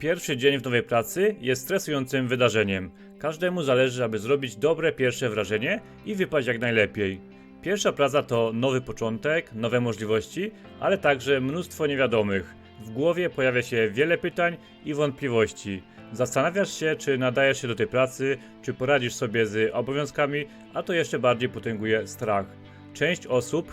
Pierwszy dzień w nowej pracy jest stresującym wydarzeniem. Każdemu zależy, aby zrobić dobre pierwsze wrażenie i wypaść jak najlepiej. Pierwsza praca to nowy początek, nowe możliwości, ale także mnóstwo niewiadomych. W głowie pojawia się wiele pytań i wątpliwości. Zastanawiasz się, czy nadajesz się do tej pracy, czy poradzisz sobie z obowiązkami, a to jeszcze bardziej potęguje strach. Część osób,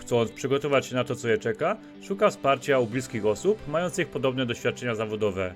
chcąc przygotować się na to, co je czeka, szuka wsparcia u bliskich osób mających podobne doświadczenia zawodowe.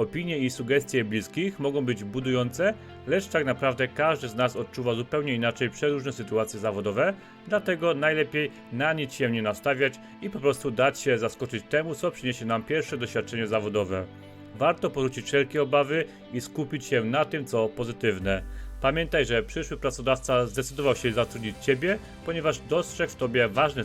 Opinie i sugestie bliskich mogą być budujące, lecz tak naprawdę każdy z nas odczuwa zupełnie inaczej przeróżne sytuacje zawodowe, dlatego najlepiej na nic się nie nastawiać i po prostu dać się zaskoczyć temu, co przyniesie nam pierwsze doświadczenie zawodowe. Warto porzucić wszelkie obawy i skupić się na tym, co pozytywne. Pamiętaj, że przyszły pracodawca zdecydował się zatrudnić Ciebie, ponieważ dostrzegł w Tobie ważne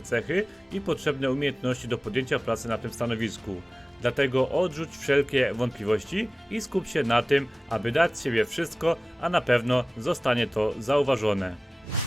cechy i potrzebne umiejętności do podjęcia pracy na tym stanowisku. Dlatego odrzuć wszelkie wątpliwości i skup się na tym, aby dać z siebie wszystko, a na pewno zostanie to zauważone.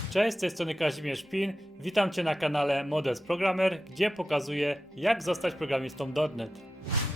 Cześć, z tej strony Kazimierz Pin. Witam Cię na kanale Models Programmer, gdzie pokazuję jak zostać programistą .NET.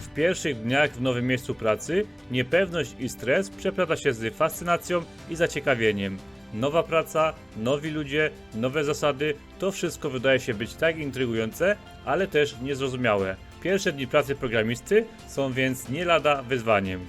W pierwszych dniach w nowym miejscu pracy niepewność i stres przeplata się z fascynacją i zaciekawieniem. Nowa praca, nowi ludzie, nowe zasady, to wszystko wydaje się być tak intrygujące, ale też niezrozumiałe. Pierwsze dni pracy programisty są więc nie lada wyzwaniem.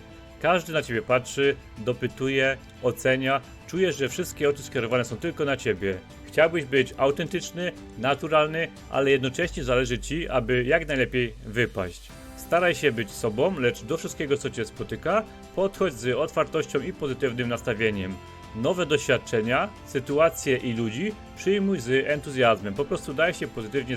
Każdy na ciebie patrzy, dopytuje, ocenia, czujesz, że wszystkie oczy skierowane są tylko na ciebie. Chciałbyś być autentyczny, naturalny, ale jednocześnie zależy ci, aby jak najlepiej wypaść. Staraj się być sobą, lecz do wszystkiego, co cię spotyka, podchodź z otwartością i pozytywnym nastawieniem. Nowe doświadczenia, sytuacje i ludzi przyjmuj z entuzjazmem. Po prostu daj się pozytywnie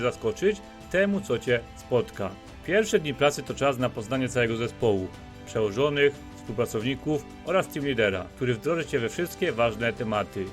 zaskoczyć temu, co cię spotka. Pierwsze dni pracy to czas na poznanie całego zespołu, przełożonych, współpracowników oraz team lidera, który wdroży cię we wszystkie ważne tematy.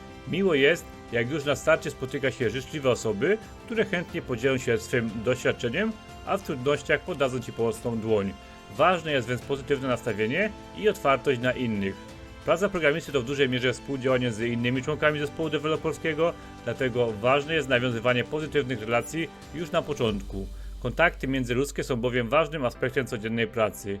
Miło jest, jak już na starcie spotyka się życzliwe osoby, które chętnie podzielą się swym doświadczeniem, a w trudnościach podadzą ci pomocną dłoń. Ważne jest więc pozytywne nastawienie i otwartość na innych. Praca programisty to w dużej mierze współdziałanie z innymi członkami zespołu deweloperskiego, dlatego ważne jest nawiązywanie pozytywnych relacji już na początku. Kontakty międzyludzkie są bowiem ważnym aspektem codziennej pracy.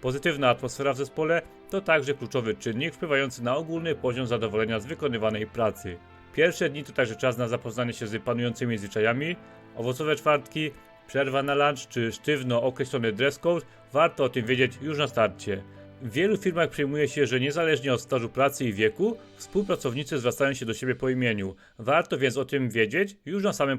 Pozytywna atmosfera w zespole to także kluczowy czynnik wpływający na ogólny poziom zadowolenia z wykonywanej pracy. Pierwsze dni to także czas na zapoznanie się z panującymi zwyczajami, owocowe czwartki, przerwa na lunch czy sztywno określony dress code, warto o tym wiedzieć już na starcie. W wielu firmach przyjmuje się, że niezależnie od stażu pracy i wieku, współpracownicy zwracają się do siebie po imieniu. Warto więc o tym wiedzieć już na samym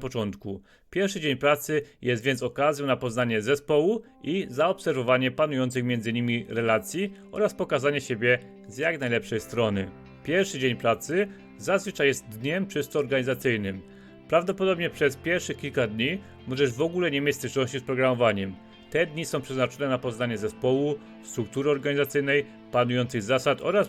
początku. Pierwszy dzień pracy jest więc okazją na poznanie zespołu i zaobserwowanie panujących między nimi relacji oraz pokazanie siebie z jak najlepszej strony. Pierwszy dzień pracy zazwyczaj jest dniem czysto organizacyjnym. Prawdopodobnie przez pierwsze kilka dni możesz w ogóle nie mieć styczności z programowaniem. Te dni są przeznaczone na poznanie zespołu, struktury organizacyjnej, panujących zasad oraz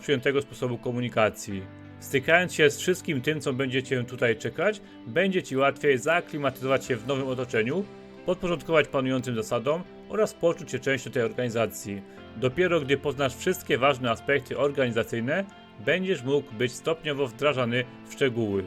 przyjętego sposobu komunikacji. Stykając się z wszystkim tym, co będzie Cię tutaj czekać, będzie Ci łatwiej zaaklimatyzować się w nowym otoczeniu, podporządkować panującym zasadom oraz poczuć się częścią tej organizacji. Dopiero gdy poznasz wszystkie ważne aspekty organizacyjne, będziesz mógł być stopniowo wdrażany w szczegóły.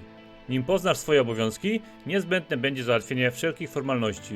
Nim poznasz swoje obowiązki, niezbędne będzie załatwienie wszelkich formalności.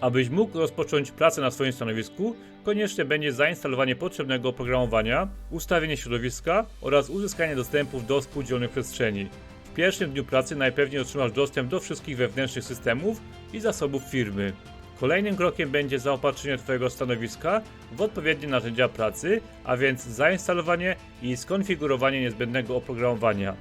Abyś mógł rozpocząć pracę na swoim stanowisku, konieczne będzie zainstalowanie potrzebnego oprogramowania, ustawienie środowiska oraz uzyskanie dostępów do współdzielonych przestrzeni. W pierwszym dniu pracy najpewniej otrzymasz dostęp do wszystkich wewnętrznych systemów i zasobów firmy. Kolejnym krokiem będzie zaopatrzenie Twojego stanowiska w odpowiednie narzędzia pracy, a więc zainstalowanie i skonfigurowanie niezbędnego oprogramowania.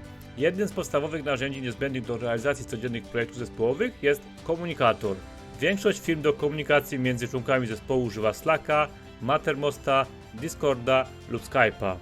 Jednym z podstawowych narzędzi niezbędnych do realizacji codziennych projektów zespołowych jest komunikator. Większość firm do komunikacji między członkami zespołu używa Slacka, Mattermosta, Discorda lub Skype'a.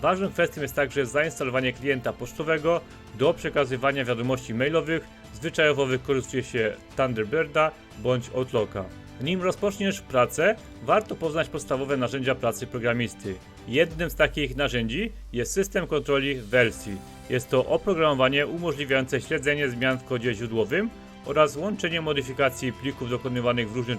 Ważną kwestią jest także zainstalowanie klienta pocztowego do przekazywania wiadomości mailowych. Zwyczajowo wykorzystuje się Thunderbirda bądź Outlooka. Nim rozpoczniesz pracę, warto poznać podstawowe narzędzia pracy programisty. Jednym z takich narzędzi jest system kontroli wersji. Jest to oprogramowanie umożliwiające śledzenie zmian w kodzie źródłowym oraz łączenie modyfikacji plików dokonywanych w różnym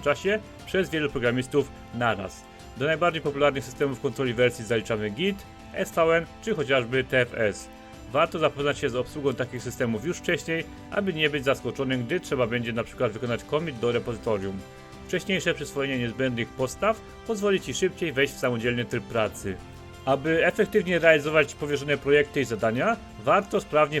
czasie przez wielu programistów naraz. Do najbardziej popularnych systemów kontroli wersji zaliczamy Git, SVN czy chociażby TFS. Warto zapoznać się z obsługą takich systemów już wcześniej, aby nie być zaskoczonym, gdy trzeba będzie np. wykonać commit do repozytorium. Wcześniejsze przyswojenie niezbędnych podstaw pozwoli Ci szybciej wejść w samodzielny tryb pracy. Aby efektywnie realizować powierzone projekty i zadania, warto sprawnie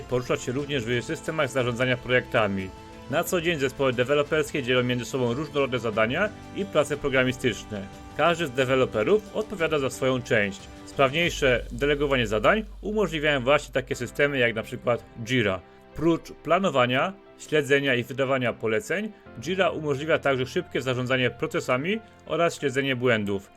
poruszać się również w systemach zarządzania projektami. Na co dzień zespoły deweloperskie dzielą między sobą różnorodne zadania i prace programistyczne. Każdy z deweloperów odpowiada za swoją część. Sprawniejsze delegowanie zadań umożliwiają właśnie takie systemy jak przykład Jira. Prócz planowania, śledzenia i wydawania poleceń, Jira umożliwia także szybkie zarządzanie procesami oraz śledzenie błędów.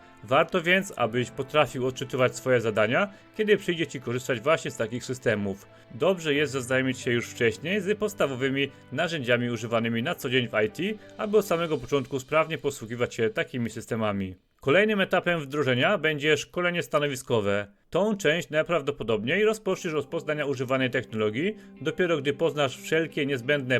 Warto więc, abyś potrafił odczytywać swoje zadania, kiedy przyjdzie Ci korzystać właśnie z takich systemów. Dobrze jest zaznajomić się już wcześniej z podstawowymi narzędziami używanymi na co dzień w IT, aby od samego początku sprawnie posługiwać się takimi systemami. Kolejnym etapem wdrożenia będzie szkolenie stanowiskowe. Tą część najprawdopodobniej rozpoczniesz od poznania używanej technologii. Dopiero gdy poznasz wszelkie niezbędne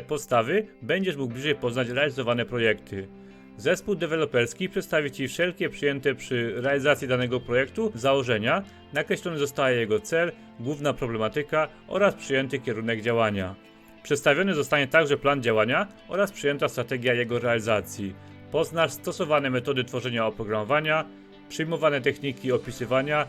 podstawy, będziesz mógł bliżej poznać realizowane projekty. Zespół deweloperski przedstawi Ci wszelkie przyjęte przy realizacji danego projektu założenia, nakreślony zostaje jego cel, główna problematyka oraz przyjęty kierunek działania. Przedstawiony zostanie także plan działania oraz przyjęta strategia jego realizacji. Poznasz stosowane metody tworzenia oprogramowania, przyjmowane techniki opisywania,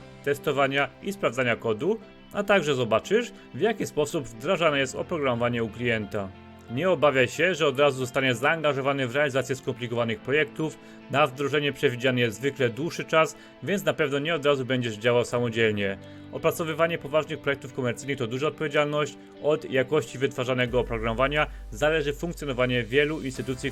testowania i sprawdzania kodu, a także zobaczysz, w jaki sposób wdrażane jest oprogramowanie u klienta. Nie obawiaj się, że od razu zostaniesz zaangażowany w realizację skomplikowanych projektów. Na wdrożenie przewidziany jest zwykle dłuższy czas, więc na pewno nie od razu będziesz działał samodzielnie. Opracowywanie poważnych projektów komercyjnych to duża odpowiedzialność. Od jakości wytwarzanego oprogramowania zależy funkcjonowanie wielu instytucji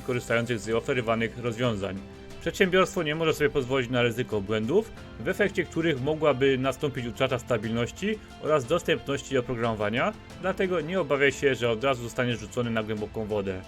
korzystających z oferowanych rozwiązań. Przedsiębiorstwo nie może sobie pozwolić na ryzyko błędów, w efekcie których mogłaby nastąpić utrata stabilności oraz dostępności oprogramowania, dlatego nie obawiaj się, że od razu zostaniesz rzucony na głęboką wodę.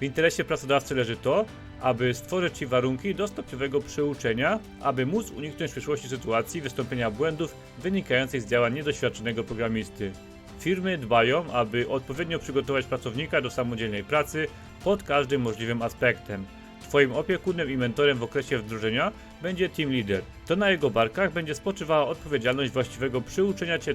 W interesie pracodawcy leży to, aby stworzyć Ci warunki do stopniowego przyuczenia, aby móc uniknąć w przyszłości sytuacji wystąpienia błędów wynikających z działań niedoświadczonego programisty. Firmy dbają, aby odpowiednio przygotować pracownika do samodzielnej pracy pod każdym możliwym aspektem. Twoim opiekunem i mentorem w okresie wdrożenia będzie team leader. To na jego barkach będzie spoczywała odpowiedzialność właściwego przyuczenia Cię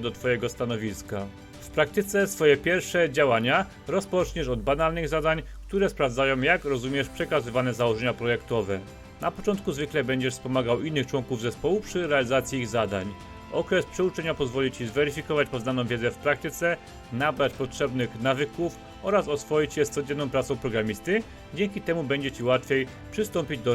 do Twojego stanowiska. W praktyce swoje pierwsze działania rozpoczniesz od banalnych zadań, które sprawdzają jak rozumiesz przekazywane założenia projektowe. Na początku zwykle będziesz wspomagał innych członków zespołu przy realizacji ich zadań. Okres przeuczenia pozwoli Ci zweryfikować poznaną wiedzę w praktyce, nabrać potrzebnych nawyków oraz oswoić się z codzienną pracą programisty. Dzięki temu będzie Ci łatwiej przystąpić do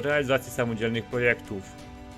realizacji samodzielnych projektów.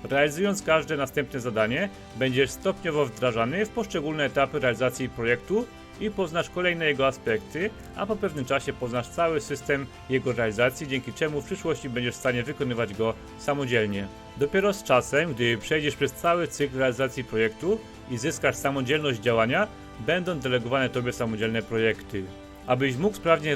Realizując każde następne zadanie, będziesz stopniowo wdrażany w poszczególne etapy realizacji projektu i poznasz kolejne jego aspekty, a po pewnym czasie poznasz cały system jego realizacji, dzięki czemu w przyszłości będziesz w stanie wykonywać go samodzielnie. Dopiero z czasem, gdy przejdziesz przez cały cykl realizacji projektu i zyskasz samodzielność działania, będą delegowane Tobie samodzielne projekty. Abyś mógł sprawnie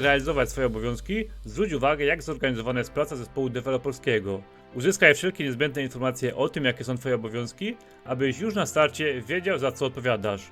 realizować swoje obowiązki, zwróć uwagę, jak zorganizowana jest praca zespołu deweloperskiego. Uzyskaj wszelkie niezbędne informacje o tym, jakie są Twoje obowiązki, abyś już na starcie wiedział, za co odpowiadasz.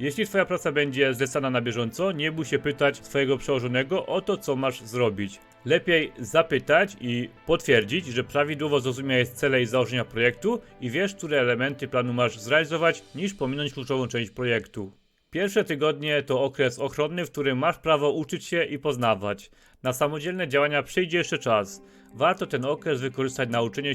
Jeśli Twoja praca będzie zlecana na bieżąco, nie bój się pytać swojego przełożonego o to, co masz zrobić. Lepiej zapytać i potwierdzić, że prawidłowo zrozumiałeś cele i założenia projektu i wiesz, które elementy planu masz zrealizować, niż pominąć kluczową część projektu. Pierwsze tygodnie to okres ochronny, w którym masz prawo uczyć się i poznawać. Na samodzielne działania przyjdzie jeszcze czas. Warto ten okres wykorzystać na uczenie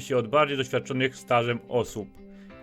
się od bardziej doświadczonych stażem osób.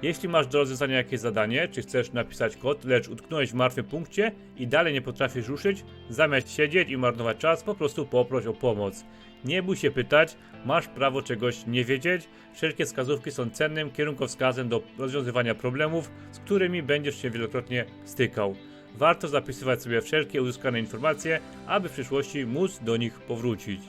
Jeśli masz do rozwiązania jakieś zadanie, czy chcesz napisać kod, lecz utknąłeś w martwym punkcie i dalej nie potrafisz ruszyć, zamiast siedzieć i marnować czas, po prostu poproś o pomoc. Nie bój się pytać, masz prawo czegoś nie wiedzieć. Wszelkie wskazówki są cennym kierunkowskazem do rozwiązywania problemów, z którymi będziesz się wielokrotnie stykał. Warto zapisywać sobie wszelkie uzyskane informacje, aby w przyszłości móc do nich powrócić.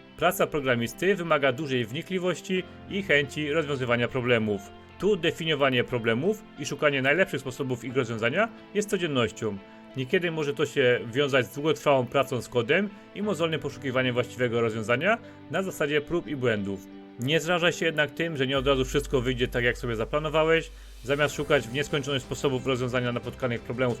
Praca programisty wymaga dużej wnikliwości i chęci rozwiązywania problemów. Tu definiowanie problemów i szukanie najlepszych sposobów ich rozwiązania jest codziennością. Niekiedy może to się wiązać z długotrwałą pracą z kodem i mozolnym poszukiwaniem właściwego rozwiązania na zasadzie prób i błędów. Nie zrażaj się jednak tym, że nie od razu wszystko wyjdzie tak jak sobie zaplanowałeś. Zamiast szukać w nieskończoność sposobów rozwiązania napotkanych problemów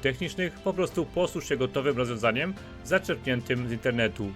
technicznych, po prostu posłuż się gotowym rozwiązaniem zaczerpniętym z internetu.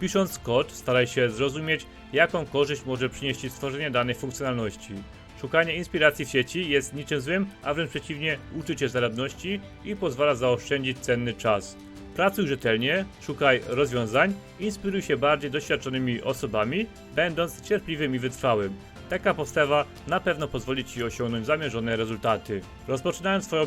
Pisząc kod, staraj się zrozumieć, jaką korzyść może przynieść stworzenie danej funkcjonalności. Szukanie inspiracji w sieci jest niczym złym, a wręcz przeciwnie, uczy Cię zaradności i pozwala zaoszczędzić cenny czas. Pracuj rzetelnie, szukaj rozwiązań, inspiruj się bardziej doświadczonymi osobami, będąc cierpliwym i wytrwałym. Taka postawa na pewno pozwoli Ci osiągnąć zamierzone rezultaty. Rozpoczynając swoją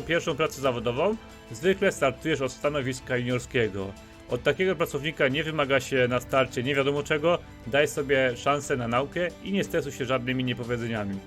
pierwszą pracę zawodową, zwykle startujesz od stanowiska juniorskiego. Od takiego pracownika nie wymaga się na starcie nie wiadomo czego, daj sobie szansę na naukę i nie stresuj się żadnymi niepowiedzeniami.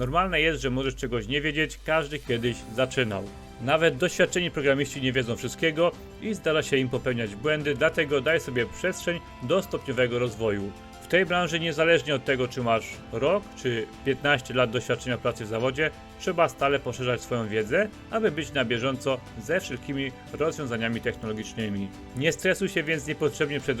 Normalne jest, że możesz czegoś nie wiedzieć, każdy kiedyś zaczynał. Nawet doświadczeni programiści nie wiedzą wszystkiego i zdarza się im popełniać błędy, dlatego daj sobie przestrzeń do stopniowego rozwoju. W tej branży, niezależnie od tego, czy masz rok czy 15 lat doświadczenia pracy w zawodzie, trzeba stale poszerzać swoją wiedzę, aby być na bieżąco ze wszelkimi rozwiązaniami technologicznymi. Nie stresuj się więc niepotrzebnie przed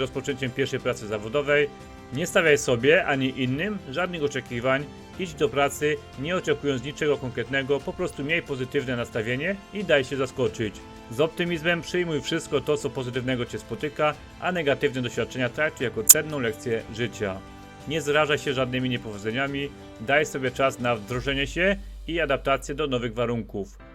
rozpoczęciem pierwszej pracy zawodowej. Nie stawiaj sobie ani innym żadnych oczekiwań, idź do pracy nie oczekując niczego konkretnego, po prostu miej pozytywne nastawienie i daj się zaskoczyć. Z optymizmem przyjmuj wszystko to, co pozytywnego Cię spotyka, a negatywne doświadczenia traktuj jako cenną lekcję życia. Nie zrażaj się żadnymi niepowodzeniami, daj sobie czas na wdrożenie się i adaptację do nowych warunków.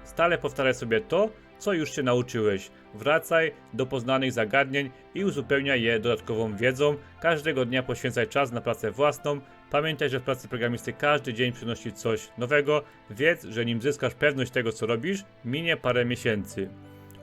Stale powtarzaj sobie to, co już się nauczyłeś. Wracaj do poznanych zagadnień i uzupełniaj je dodatkową wiedzą. Każdego dnia poświęcaj czas na pracę własną. Pamiętaj, że w pracy programisty każdy dzień przynosi coś nowego. Wiedz, że nim zyskasz pewność tego, co robisz, minie parę miesięcy.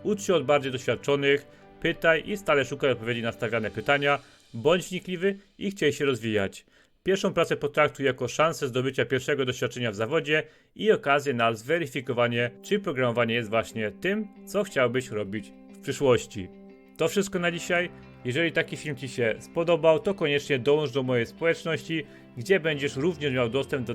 Ucz się od bardziej doświadczonych, pytaj i stale szukaj odpowiedzi na stawiane pytania. Bądź wnikliwy i chciej się rozwijać. Pierwszą pracę potraktuj jako szansę zdobycia pierwszego doświadczenia w zawodzie i okazję na zweryfikowanie, czy programowanie jest właśnie tym, co chciałbyś robić w przyszłości. To wszystko na dzisiaj. Jeżeli taki film Ci się spodobał, to koniecznie dołącz do mojej społeczności, gdzie będziesz również miał dostęp do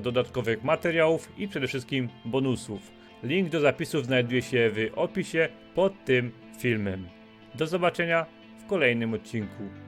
dodatkowych materiałów i przede wszystkim bonusów. Link do zapisów znajduje się w opisie pod tym filmem. Do zobaczenia w kolejnym odcinku.